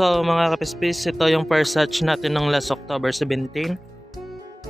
So mga kapispis, ito yung first hatch natin ng last October 17.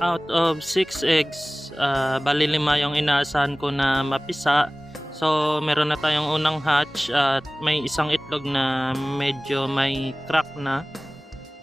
Out of 6 eggs, ah, bali lima yung inaasahan ko na mapisa. So meron na tayong unang hatch at may isang itlog na medyo may crack na.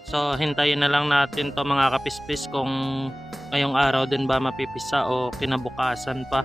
So hintayin na lang natin to mga kapispis kung ngayong araw din ba mapipisa o kinabukasan pa.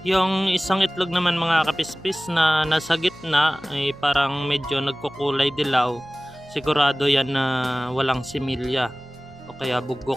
Yung isang itlog naman mga kapispis na nasa gitna ay parang medyo nagkukulay dilaw. Sigurado yan na walang similya o kaya bugok.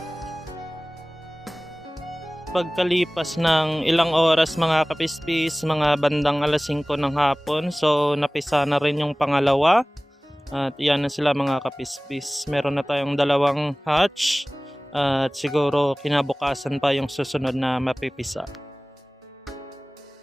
Pagkalipas ng ilang oras mga kapispis, mga bandang alas 5 ng hapon, so napisa na rin yung pangalawa. At yan na sila mga kapispis. Meron na tayong dalawang hatch at siguro kinabukasan pa yung susunod na mapipisa.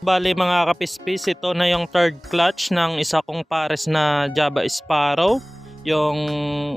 Bali mga kapispis, ito na yung third clutch ng isa kong pares na Java Sparrow. Yung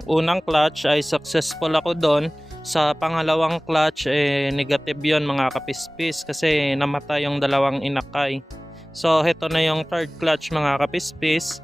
unang clutch ay successful ako doon. Sa pangalawang clutch, eh, negative yon mga kapispis kasi namatay yung dalawang inakay. So, ito na yung third clutch mga kapispis.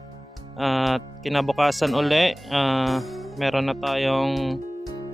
At kinabukasan uli, ah, meron na tayong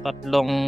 tatlong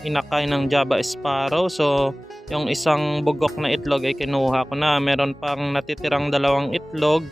inakay ng Java Sparrow. So, yung isang bugok na itlog ay kinuha ko na. Meron pang natitirang dalawang itlog.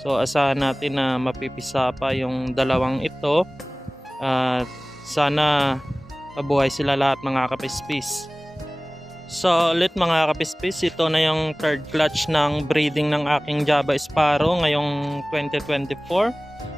So asahan natin na mapipisa pa yung dalawang ito. At sana mabuhay sila lahat mga kapispis. So ulit mga kapispis, ito na yung third clutch ng breeding ng aking Java Sparrow ngayong 2024.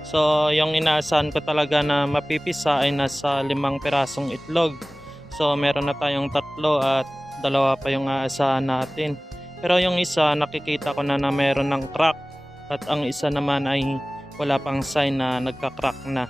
So yung inaasahan ko talaga na mapipisa ay nasa limang pirasong itlog. So meron na tayong tatlo at dalawa pa yung aasahan natin. Pero yung isa nakikita ko na na meron ng crack at ang isa naman ay wala pang sign na nagka-crack na.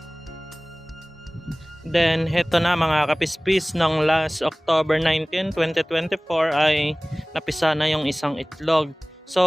Then heto na mga kapispis ng last October 19, 2024 ay napisa na yung isang itlog. So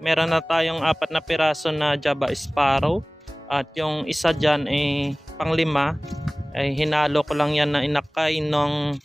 meron na tayong apat na piraso na Java Sparrow at yung isa dyan ay panglima ay hinalo ko lang yan na inakay nung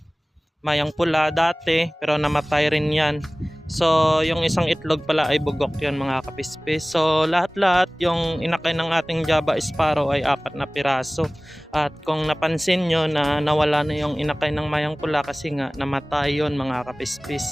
mayang pula dati pero namatay rin yan. So yung isang itlog pala ay bugok yun mga kapispis. So lahat-lahat yung inakay ng ating Java Sparrow ay apat na piraso. At kung napansin nyo na nawala na yung inakay ng mayang pula kasi nga namatay yun mga kapispis.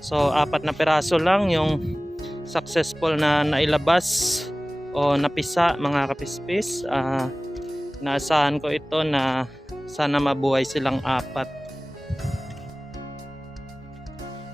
So apat na piraso lang yung successful na nailabas o napisa mga kapispis. Ah, naasahan ko ito na sana mabuhay silang apat.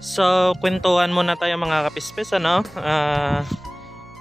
So, kwentuhan muna tayo mga kapispis, ano? Ah,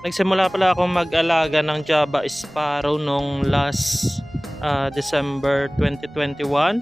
nagsimula pala akong mag-alaga ng Java Sparrow nung last ah, December 2021.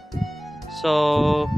So,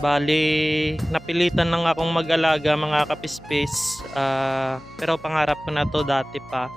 bali, napilitan lang akong mag-alaga mga kapispis. Ah, pero pangarap ko na to dati pa.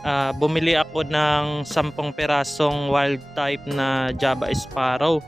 Ah, bumili ako ng 10 pirasong wild type na Java Sparrow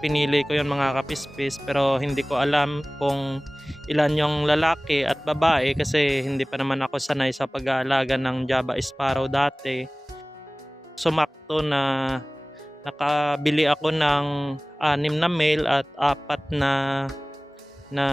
pinili ko yung mga kapispis pero hindi ko alam kung ilan yung lalaki at babae kasi hindi pa naman ako sanay sa pag-aalaga ng Java Sparrow dati. Sumakto na nakabili ako ng anim na male at apat na na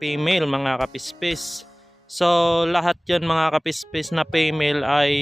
female mga kapispis. So lahat yon mga kapispis na female ay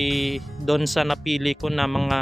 doon sa napili ko na mga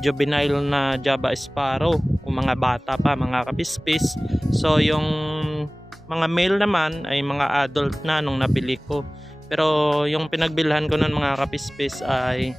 juvenile na Java Sparrow o mga bata pa, mga kapispis. So yung mga male naman ay mga adult na nung nabili ko. Pero yung pinagbilhan ko ng mga kapispis ay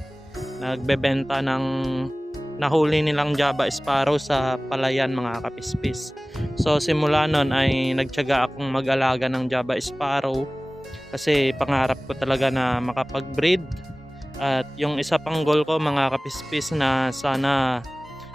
nagbebenta ng nahuli nilang Java Sparrow sa palayan mga kapispis. So simula nun ay nagtyaga akong mag-alaga ng Java Sparrow kasi pangarap ko talaga na makapag-breed at yung isa pang goal ko mga kapispis na sana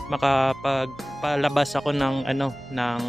makapagpalabas ako ng ano ng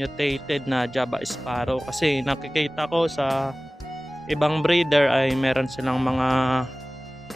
mutated na Java Sparrow kasi nakikita ko sa ibang breeder ay meron silang mga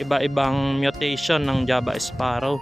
iba-ibang mutation ng Java Sparrow.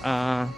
Ah,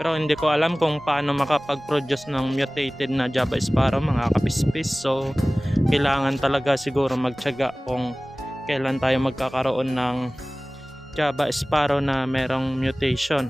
pero hindi ko alam kung paano makapag-produce ng mutated na Java Sparrow mga kapispis. So, kailangan talaga siguro magtyaga kung kailan tayo magkakaroon ng Java Sparrow na merong mutation.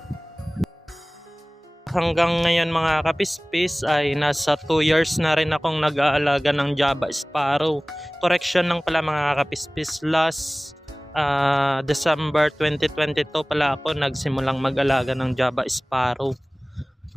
Hanggang ngayon mga kapispis ay nasa 2 years na rin akong nag-aalaga ng Java Sparrow. Correction lang pala mga kapispis, last ah, December 2022 pala ako nagsimulang mag-alaga ng Java Sparrow.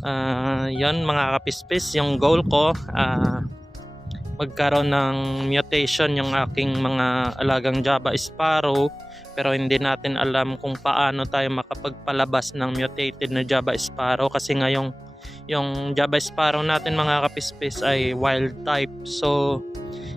Ah, yon mga kapispis, yung goal ko ah, magkaroon ng mutation yung aking mga alagang Java Sparrow pero hindi natin alam kung paano tayo makapagpalabas ng mutated na Java Sparrow kasi ngayong yung Java Sparrow natin mga kapispis ay wild type. So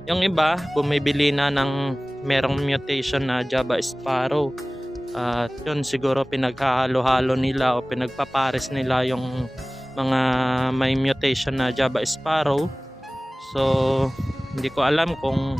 yung iba bumibili na ng merong mutation na Java Sparrow. At yun siguro pinaghahalo-halo nila o pinagpapares nila yung mga may mutation na Java Sparrow so hindi ko alam kung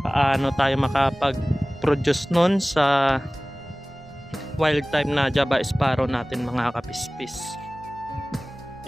paano tayo makapag-produce nun sa wild type na Java Sparrow natin mga kapispis.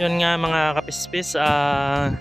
Yun nga mga kapispis ah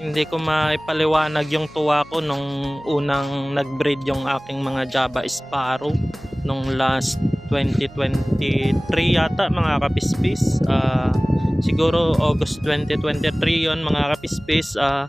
hindi ko maipaliwanag yung tuwa ko nung unang nag-breed yung aking mga Java Sparrow nung last 2023 yata mga kapispis. Ah, siguro August 2023 yon mga kapispis Ah,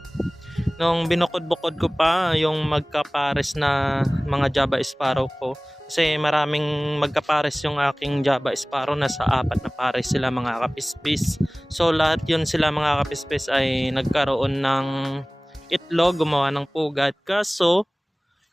nung binukod-bukod ko pa yung magkapares na mga Java Sparrow ko. Kasi maraming magkapares yung aking Java Sparrow nasa apat na pares sila mga kapispis. So lahat yun sila mga kapispis ay nagkaroon ng itlog gumawa ng pugat. Kaso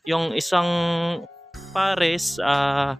yung isang pares ah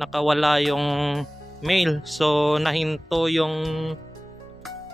nakawala yung male so nahinto yung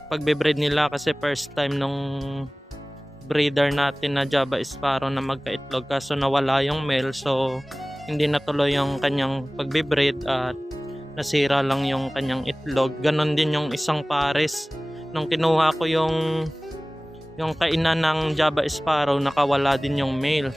pagbe-breed nila kasi first time nung breeder natin na Java Sparrow na magka-itlog. Kaso nawala yung male so hindi natuloy yung kanyang pagbe-breed at nasira lang yung kanyang itlog. Ganon din yung isang pares. Nung kinuha ko yung yung kainan ng Java Sparrow nakawala din yung male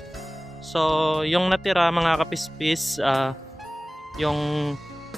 so yung natira mga kapispis ah, yung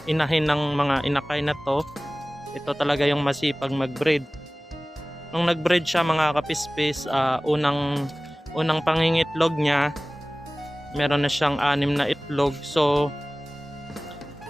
inahin ng mga inakay na to. Ito talaga yung masipag mag-breed. Nung nag-breed siya mga kapispis ah, unang unang pangingitlog niya meron na siyang anim na itlog. So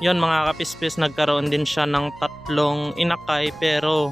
yon mga kapispis nagkaroon din siya ng tatlong inakay pero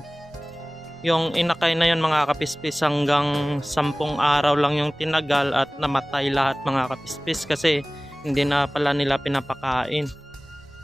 yung inakay na yon mga kapispis hanggang sampung araw lang yung tinagal at namatay lahat mga kapispis kasi hindi na pala nila pinapakain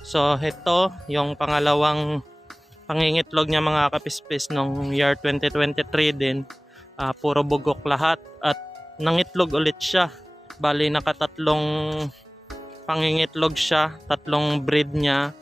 so ito yung pangalawang pangingitlog niya mga kapispis nung year 2023 din. Ah, puro bugok lahat at nangitlog ulit siya. Bali nakatatlong pangingitlog siya tatlong breed niya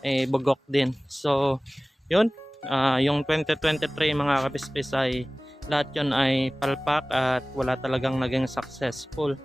eh bugok din. So yun ah, yung 2023 mga kapispis ay lahat yun ay palpak at wala talagang naging successful.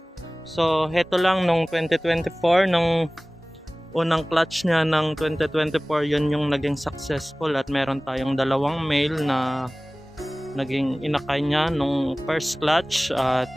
So heto lang nung 2024 nung unang clutch niya ng 2024 yun yung naging successful at meron tayong dalawang male na naging inakay niya nung first clutch at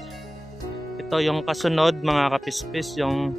ito yung kasunod mga kapispis yung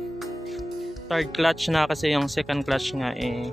third clutch na kasi yung second clutch nga eh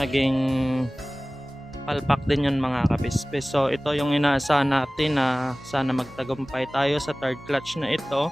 naging palpak din yun mga kapispis. So ito yung inaasahan natin na sana magtagumpay tayo sa third clutch na ito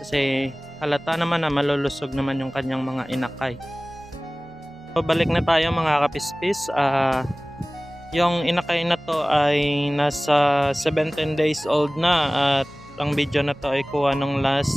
kasi halata naman na malulusog naman yung kanyang mga inakay so balik na tayo mga kapispis. Ah yung inakay na to ay nasa 17 days old na at ang video na to ay kuha nung last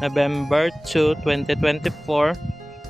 November 2, 2024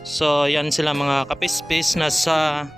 so yan sila mga kapispis. Nasa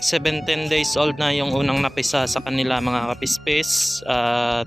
17 days old na yung unang napisa sa kanila mga kapispis. At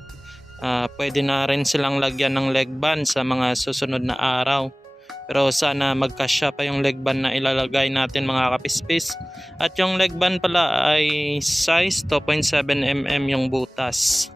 ah, pwede na rin silang lagyan ng leg band sa mga susunod na araw. Pero sana magkasya pa yung leg band na ilalagay natin mga kapispis. At yung leg band pala ay size 2.7 mm yung butas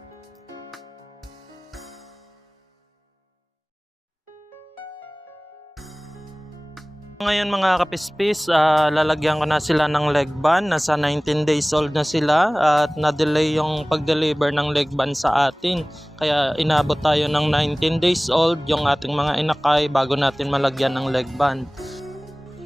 Ngayon mga kapispis, ah, lalagyan ko na sila ng leg band. Nasa 19 days old na sila at na-delay yung pag-deliver ng leg band sa atin. Kaya inabot tayo ng 19 days old yung ating mga inakay bago natin malagyan ng leg band.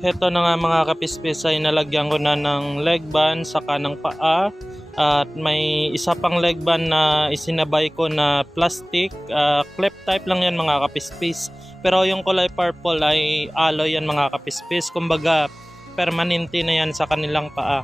Heto na nga mga kapispis ay nalagyan ko na ng leg band sa kanang paa at may isa pang leg band na isinabay ko na plastic ah, clip type lang yan mga kapispis pero yung kulay purple ay alloy yan mga kapispis. Kumbaga permanente na yan sa kanilang paa.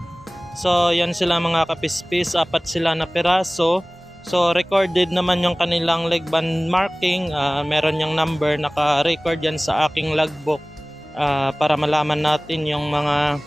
So yan sila mga kapispis. Apat sila na piraso. So recorded naman yung kanilang leg band marking. Ah, meron yung number. Naka-record yan sa aking logbook. Ah, para malaman natin yung mga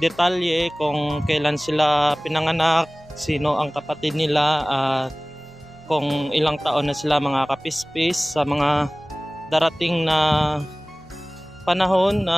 detalye kung kailan sila pinanganak, sino ang kapatid nila at kung ilang taon na sila mga kapispis sa mga darating na panahon na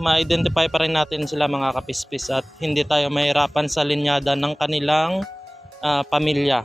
ma-identify pa rin natin sila mga kapispis at hindi tayo mahirapan sa linyada ng kanilang ah, pamilya.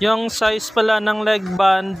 Yung size pala ng leg band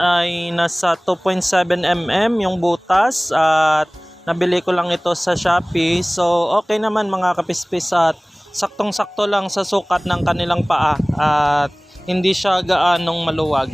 ay nasa 2.7 mm yung butas at nabili ko lang ito sa Shopee. So okay naman mga kapispis at saktong-sakto lang sa sukat ng kanilang paa at hindi siya gaanong maluwag.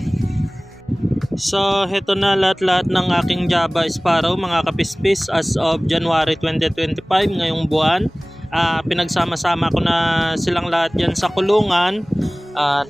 So, heto na lahat-lahat ng aking Java Sparrow mga kapispis as of January 2025 ngayong buwan. Ah, pinagsama-sama ko na silang lahat yan sa kulungan at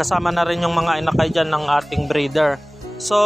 kasama na rin yung mga inakay dyan ng ating breeder. So,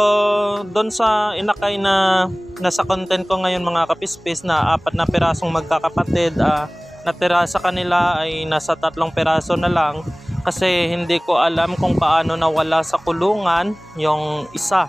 doon sa inakay na nasa content ko ngayon mga kapispis na apat na pirasong magkakapatid, ah, natira sa kanila ay nasa tatlong piraso na lang kasi hindi ko alam kung paano nawala sa kulungan yung isa.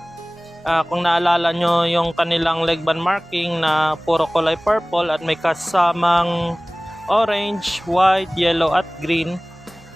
Ah, kung naalala nyo yung kanilang leg band marking na puro kulay purple at may kasamang orange, white, yellow at green.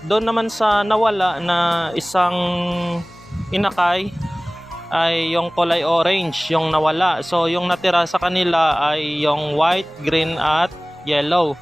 Doon naman sa nawala na isang inakay ay yung kulay orange yung nawala. So yung natira sa kanila ay yung white, green at yellow.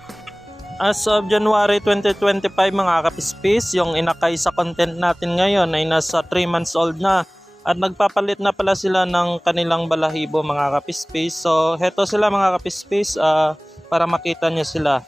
As of January 2025 mga kapispis, yung inakay sa content natin ngayon ay nasa 3 months old na. At nagpapalit na pala sila ng kanilang balahibo mga kapispis. So heto sila mga kapispis ah, para makita nyo sila.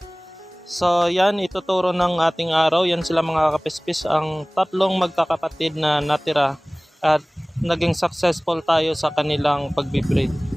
So yan, ituturo ng ating araw. Yan sila mga kapispis, ang tatlong magkakapatid na natira. At naging successful tayo sa kanilang pagbibreed.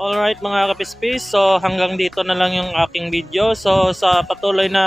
Alright mga kapispis, so hanggang dito na lang yung aking video. So sa patuloy na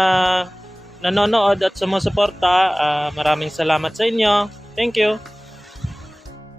nanonood at sumusuporta, ah, maraming salamat sa inyo. Thank you.